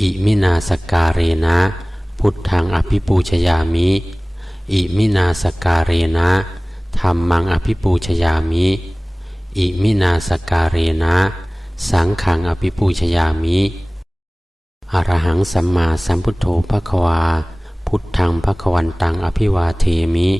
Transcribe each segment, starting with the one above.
อิมินาสการเรนะ พุทธังอภิปูชยามิ อิมินาสการเรนะธรรมังอภิปูชยามิ อิมินาสการเรนะ สังขังอภิปูชยามิอรหังสัมมาสัมพุทโธภควา พุทธังภควันตังอภิวาเทมิ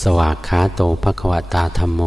สวากขาโตภควตาธรรมโม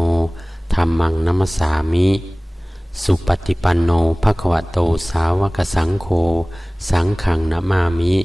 ธรรมังนัมสสามิ สุปฏิปันโนภควโตสาวกสังโฆสังขังนามามิ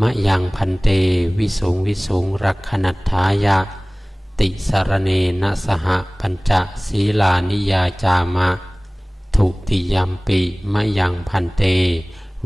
มะยังพันเตวิสุงวิสุงรักขณัฏฐายะ ติสารเนนะสหปัญจศีลานิยาจามะ ทุติยมปิมะยังพันเต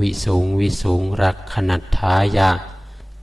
วิสุงวิสุงรักขณัฏฐายะ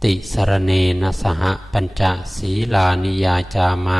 ติสารเนนะสหปัญจศีลานิยาจามะ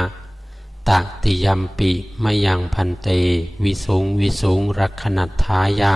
ตติยัมปิมยังพันเต วิสุงวิสุงรักขณัฏฐายะ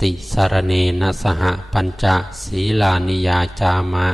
ติสารเนนะสหปัญจศีลานิยาจามะ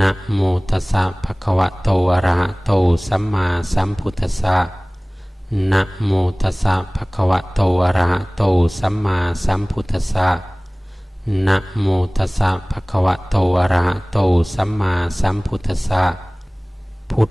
นะโมตัสสะภะคะวะโตอะระหะโตสัมมาสัมพุทธัสสะนะโมตัสสะภะคะวะโตอะระหะโตสัมมาสัมพุทธัสสะนะโมตัสสะภะคะวะโตอะระหะโตสัมมาสัมพุทธัสสะพุท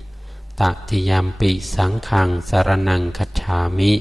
ตติยัมปิสังฆังสารนังคัจฉามิ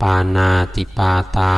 ปานาติปาตา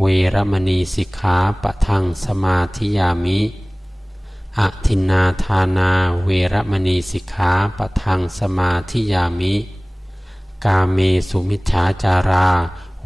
เวรมณีสิกขาปะทังสมาธิยามิอะทินนาทานาเวรมณีสิกขาปะทังสมาธิยามิ กาเมสุมิจฉาจารา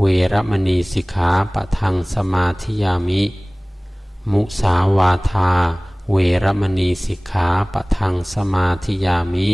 เวรมณีสิกขาปะทังสมาธิยามิ มุสาวาทา เวรมณีสิกขาปะทังสมาธิยามิ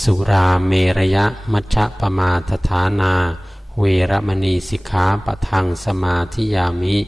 สุราเมรยะมัชฌะปมาทฐานา เวรมณีสิกขาปะทังสมาธิยามิ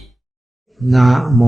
นะโม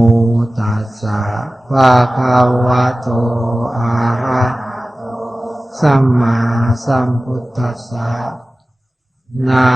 ตัสสะภะคะวะโตอะระหะโตสัมมาสัมพุทธัสสะนะ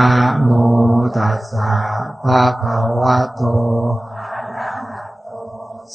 โมตัสสะภะคะวะโต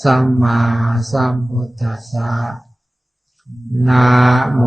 สัมมาสัมพุทธัสสะ นะโม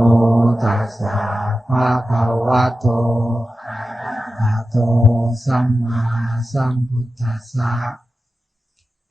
ตัสสะภะคะวะโตอะระโตสัมมาสัมพุทธัสสะ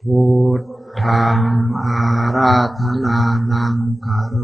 พุทธังอาราธนานังกโร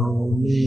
มิ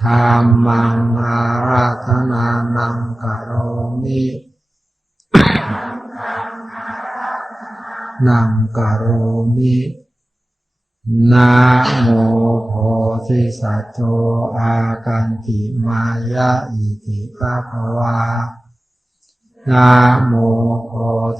ธรรมังอาราธนานังกโรมินังกโรมินะโมโพ ธิสัตโตอากันติมายะอิติภะควานะโมโพ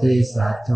ธิสัตโต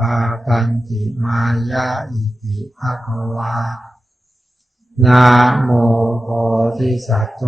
อากันติมายะอิติภะคะวานะโมโพธิสัตโต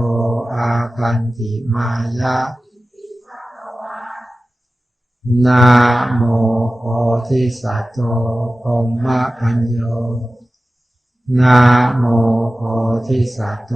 อากันติมายะนะโมโพธิสัตโตพรหมพัญโย นะโมโพธิสัตว์โต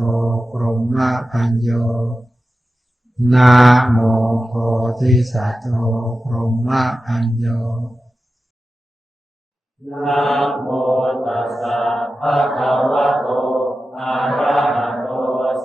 พรหมพัญโยนะโมโพธิสัตว์โตพรหมพัญโยนะโมตัสสะภะคะวะโตอะระหะโต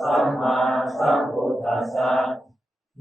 สัมมาสัมพุทธัสสะ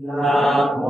นะโม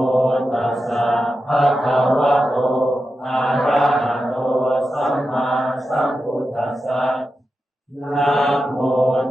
ตัสสะภะคะวะโตอะระหะโตสัมมาสัมพุทธัสสะ นะโม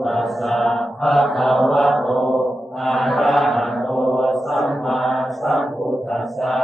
ตัสสะภะคะวะโตอะระหะโตสัมมาสัมพุทธัสสะ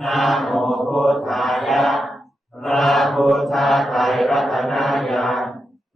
นะโมพุทธายะพระพุทธไตรรัตนายาน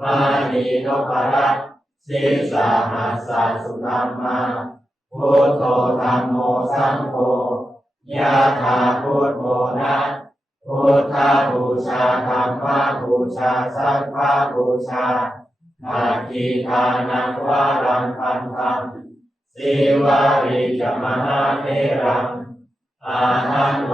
มานีนพรัตน์ศีสาหัสสะสุนัมมาพุทโธธรรมโมสังโฆ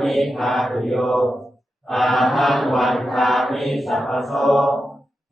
มิคาตุโยอาหังวันทามิสัพพโส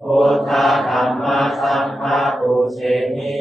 พุทธธรรมสังฆปูเชมิ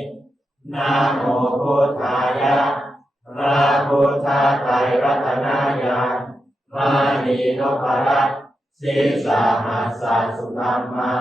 นะโมพุทธายะพระพุทธไตรรัตนายานมานีนพรัตน์ศีสาหัสสะสุนัมมา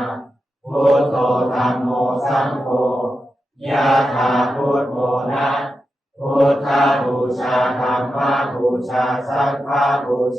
พุทโธธรรมโมสังโฆ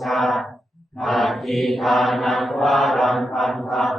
ชาอาคีทานังวารังพันธัง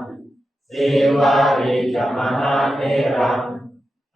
สีวาริจมหาเทรัง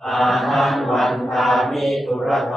อาหังวันทามิตุระโท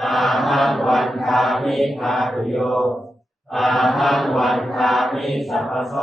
อาหังวันทามิคาตุโย อาหังวันทามิสัพพโส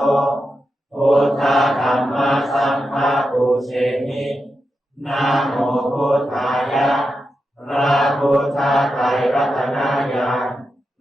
พุทธธรรมสังฆปูเชมินะโมพุทธายะระพุทธไตรรัตนายา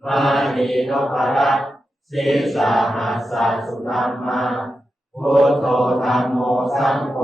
มานีนพรัตน์ศีสาหัสสะสุนัมมาพุทโธธรรมโมสังโฆ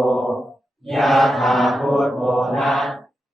ยะถาพุทโธนะ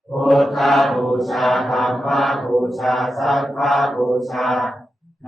พุทธบูชาธรรมบูชาสังฆบูชา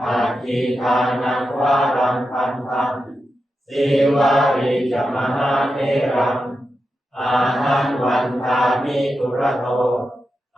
อาคีทานังวารังพันธังสีวาริจมหาเทรังอาหังวันทามิตุระโท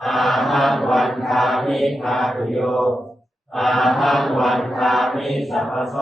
อาหังวันทามิคาตุโย อาหังวันทามิสัพพโส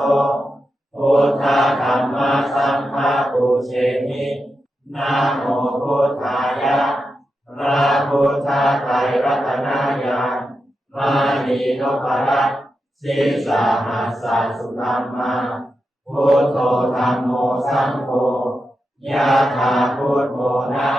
พุทธธรรมสังฆปูเชมินะโมพุทธายะพระพุทธไตรรัตนายานมานีนพรัตน์ศีสาหัสสะสุนัมมาพุทโธธรรมโมสังโฆยะถาพุทโธนะ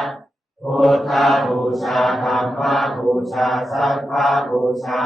พุทธบูชาธรรมบูชาสังฆบูชา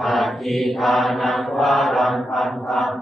อาคีทานังวารังพันธัง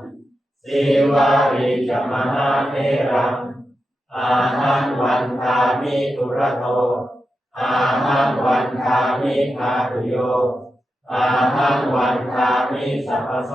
สีวาริจมหาเทรัง อาหังวันทามิตุระโท อาหังวันทามิคาตุโย อาหังวันทามิสัพพโส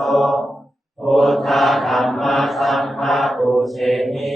พุทธธรรมสังฆปูเชมิ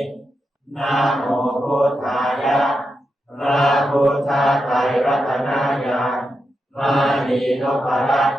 นะโมพุทธายะพระพุทธไตรรัตนายานมานีนพรัต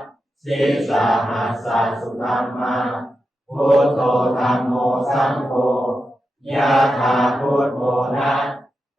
ศีสาหัสสะสุนัมมาพุทโธธรรมโมสังโฆยะถาพุทโธนะ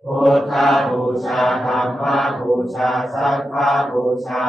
พุทธบูชาธรรมบูชาสังฆบูชา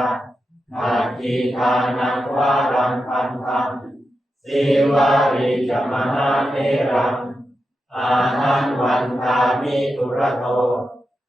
อาคีทานังวารังพันธังสีวาริจมหาเทรังอาหังวันทามิตุระโท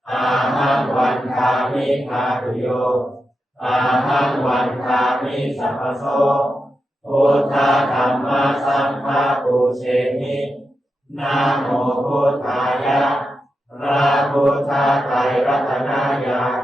อาหังวันทามิคาตุโย อาหังวันทามิสัพพโสพุทธธรรมสังฆปูเชมินะโมพุทธายะพระพุทธไตรรัตนายาน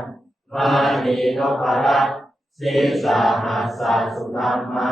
มานีนพรัตน์ศีสาหัสสะสุนัมมา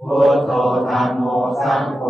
พุทโธธรรมโมสังโฆ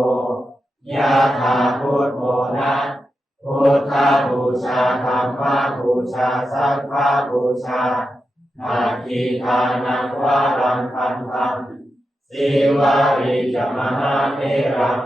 ยะถาพุทโธนะพุทธบูชาธรรมบูชาสังฆบูชา ทานังวารังพันธังสีวาริจมหาเทรัง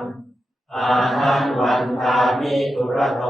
อาหังวันทามิตุระโท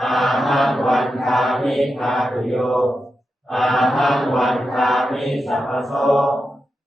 อาหังวันทามิคาตุโย อาหังวันทามิสัพพโส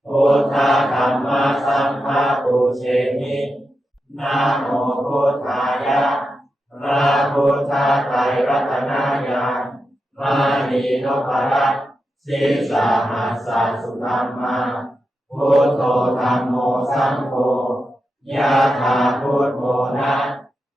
พุทธธรรมสังฆปูเชมินะโมพุทธายะระพุทธไตรรัตนายานมานีนพรัต น์ศีสาหัสสะสุนัมมาพุทโธธรรมโมสังโฆยะถาพุทโธนะ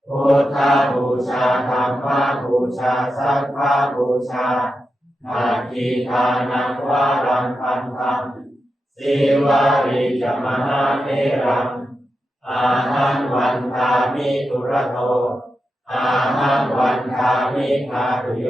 พุทธบูชาธรรมาบูชาสังฆบูชาอาคีทานังวารังพันธังสีวาริจมหาเทรังอาหังวันทามิตุระโทอาหังวันทามิคาตุโย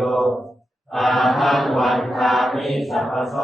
อาหังวันทามิสัพพโส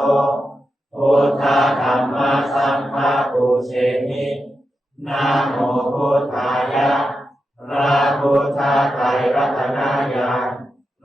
พุทธธรรมสังฆปูเชมินะโมพุทธายะพระพุทธไตรรัตนายาน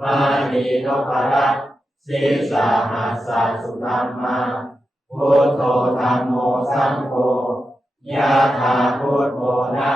มานีนพรัตน์ศีสาหัสสะสุนัมมาพุทโธธรรมโมสังโฆยะถาพุทโธนะ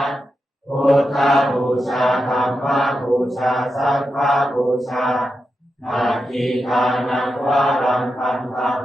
พุทธบูชาธรรมบูชาสังฆบูชา นาทีทานังวารังคันธัง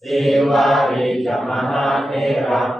สีวาริจมหาเทรัง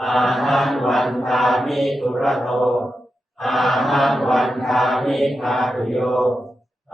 อาหังวันทามิตุระโต อาหังวันทามิคาตุโย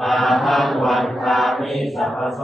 อาหังวันทามิสัพพโส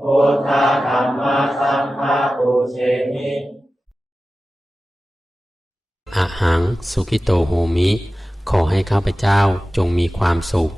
พุทธาธรรมสังฆาปูเชมิอะหังสุขิโตโหมิ ขอให้ข้าพเจ้าจงมีความสุข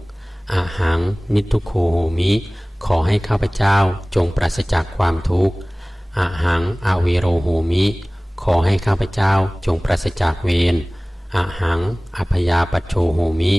อะหัง นิทุโขโหมิ ขอให้ข้าพเจ้าจงปราศจากความทุกข์อะหังอาเวโรโหมิ ขอให้ข้าพเจ้าจงปราศจากเวรอะหังอภยาปัชโชโหมิ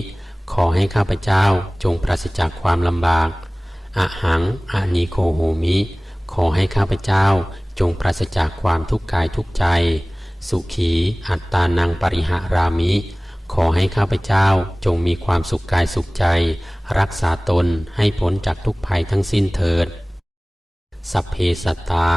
ขอให้ข้าพเจ้าจงปราศจากความลำบากอะหังอานิโคโหมิ ขอให้ข้าพเจ้าจงปราศจากความทุกข์กายทุกใจ สุขีอัตตานังปริหารามิ ขอให้ข้าพเจ้าจงมีความสุขกายสุขใจ รักษาตนให้พ้นจากทุกภัยทั้งสิ้นเถิด สัพเพสัตตา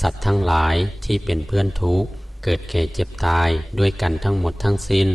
สัตว์ทั้งหลายที่เป็นเพื่อนทุกข์ เกิดแก่เจ็บตายด้วยกันทั้งหมดทั้งสิ้น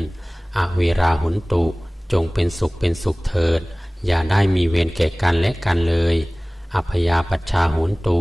อเวราหุนตุจงเป็นสุขเป็นสุขเถิด อย่าได้มีเวรแก่กันและกันเลย อัพยาปัชชาหุนตุ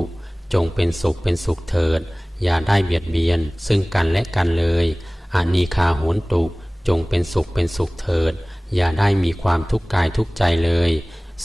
จงเป็นสุขเป็นสุขเถิด อย่าได้เบียดเบียนซึ่งกันและกันเลยอานีคาโหนตุ จงเป็นสุขเป็นสุขเถิด อย่าได้มีความทุกข์กายทุกใจเลย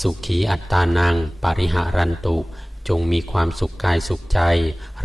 สุขีอัตตานัง ปริหารันตุ จงมีความสุขกายสุขใจ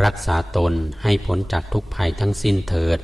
รักษาตนให้พ้นจากทุกภัยทั้งสิ้นเถิด